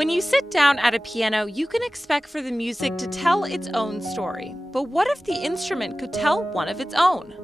When you sit down at a piano, you can expect for the music to tell its own story. But what if the instrument could tell one of its own?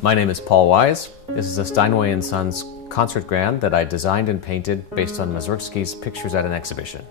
My name is Paul Wyse. This is a Steinway & Sons concert grand that I designed and painted based on Mussorgsky's pictures at an exhibition.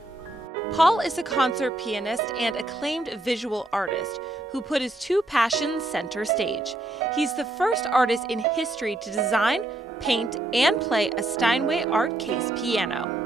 Paul is a concert pianist and acclaimed visual artist who put his two passions center stage. He's the first artist in history to design, paint, and play a Steinway art case piano.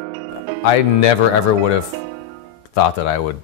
I never ever would have thought that I would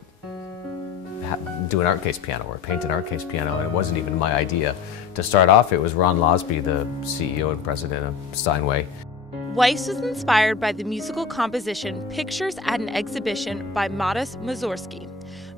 do an art case piano or paint an art case piano, and it wasn't even my idea. To start off, it was Ron Losby, the CEO and president of Steinway. Wyse was inspired by the musical composition Pictures at an Exhibition by Modest Mussorgsky.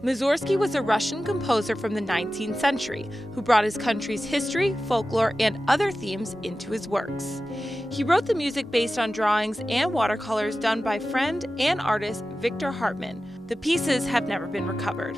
Mussorgsky was a Russian composer from the 19th century who brought his country's history, folklore, and other themes into his works. He wrote the music based on drawings and watercolors done by friend and artist Victor Hartmann. The pieces have never been recovered.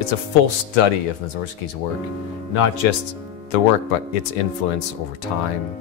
It's a full study of Mussorgsky's work, not just the work, but its influence over time,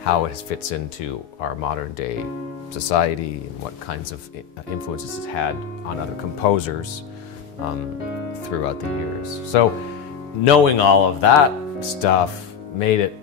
how it fits into our modern day society, and what kinds of uh, influences it's had on other composers um, throughout the years. So knowing all of that stuff made it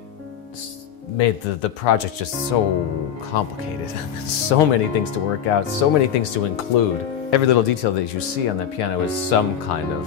made the, the project just so complicated. so many things to work out, so many things to include. Every little detail that you see on the piano is some kind of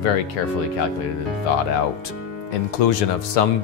very carefully calculated and thought out inclusion of some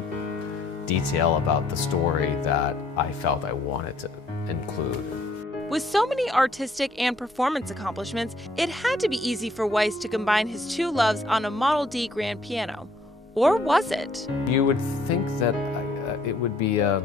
detail about the story that I felt I wanted to include. With so many artistic and performance accomplishments, it had to be easy for Wyse to combine his two loves on a Model D grand piano. Or was it? You would think that uh, it would be uh,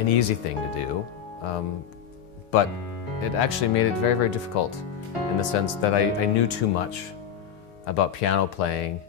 an easy thing to do, um, but it actually made it very, very difficult in the sense that I, I knew too much about piano playing.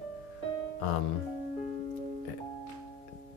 Um,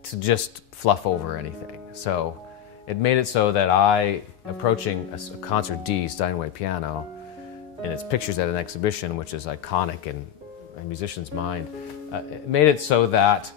to just fluff over anything. So it made it so that I, approaching a, concert D Steinway piano, and its pictures at an exhibition, which is iconic in a musician's mind, uh, it made it so that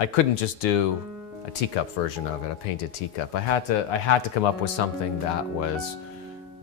I couldn't just do a teacup version of it, a painted teacup. I had to, I had to come up with something that was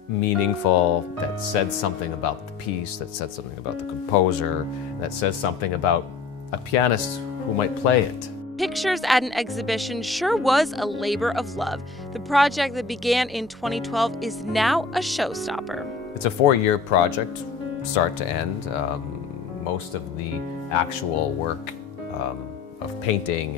meaningful, that said something about the piece, that said something about the composer, that says something about a pianist who might play it. Pictures at an exhibition sure was a labor of love. The project that began in 2012 is now a showstopper. It's a four year project, start to end. Um, most of the actual work um, of painting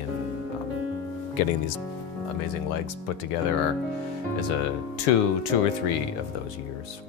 and um, getting these amazing legs put together are, is a two, two or three of those years.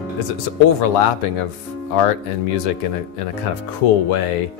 It's, it's overlapping of art and music in a, in a kind of cool way.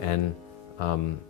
And um,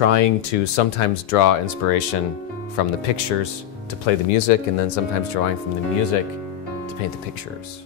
trying to sometimes draw inspiration from the pictures to play the music, and then sometimes drawing from the music to paint the pictures.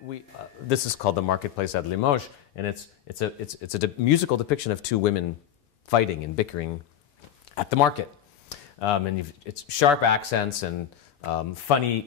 We, uh, this is called the Marketplace at Limoges, and it's, it's a, it's, it's a de musical depiction of two women fighting and bickering at the market. Um, and it's sharp accents and um, funny,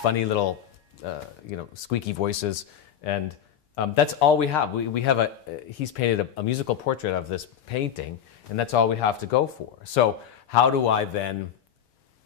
funny little uh, you know, squeaky voices, and um, that's all we have. We, we have a, he's painted a, a, musical portrait of this painting, and that's all we have to go for. So how do I then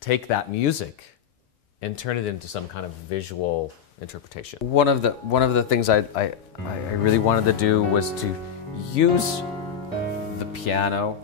take that music and turn it into some kind of visual interpretation? One of the, one of the things I, I, I really wanted to do was to use the piano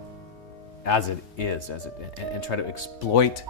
as it is, as it, and, and try to exploit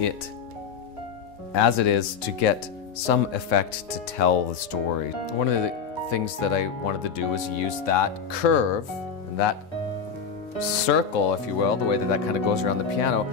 it as it is to get some effect to tell the story. One of the things that I wanted to do was use that curve, and that circle, if you will, the way that that kind of goes around the piano,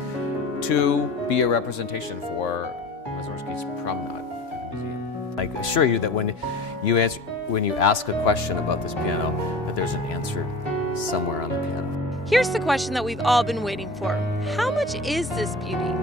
to be a representation for Mussorgsky's promenade at the museum. I assure you that when you answer, when you ask a question about this piano, that there's an answer somewhere on the piano. Here's the question that we've all been waiting for. How much is this beauty?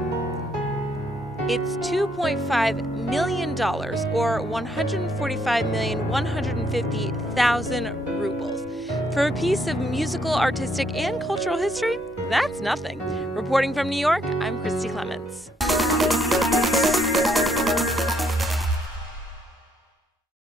It's $2.5 million or 145,150,000 rubles. For a piece of musical, artistic, and cultural history, that's nothing. Reporting from New York, I'm Christy Clements.